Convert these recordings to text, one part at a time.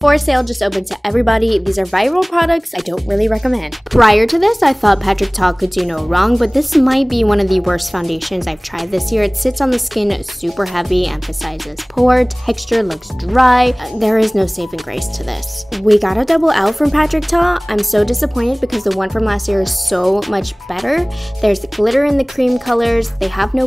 For sale just open to everybody. These are viral products I don't really recommend. Prior to this, I thought Patrick Ta could do no wrong, but this might be one of the worst foundations I've tried this year. It sits on the skin super heavy, emphasizes pore, texture looks dry. There is no saving grace to this. We got a double L from Patrick Ta. I'm so disappointed because the one from last year is so much better. There's glitter in the cream colors, they have no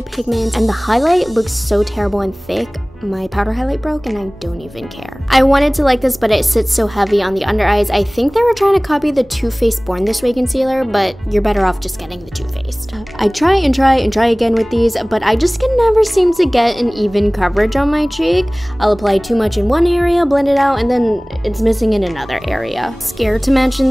pigment, and the highlight looks so terrible and thick my powder highlight broke and I don't even care. I wanted to like this, but it sits so heavy on the under eyes. I think they were trying to copy the Too Faced Born This Way concealer, but you're better off just getting the Too Faced. I try and try and try again with these, but I just can never seem to get an even coverage on my cheek. I'll apply too much in one area, blend it out, and then it's missing in another area. Scared to mention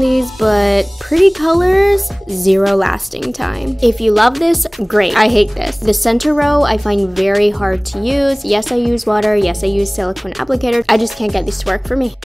these, but pretty colors, zero lasting time. If you love this, great. I hate this. The center row I find very hard to use. Yes, I use water. Yes, I use silicone applicator. I just can't get this to work for me.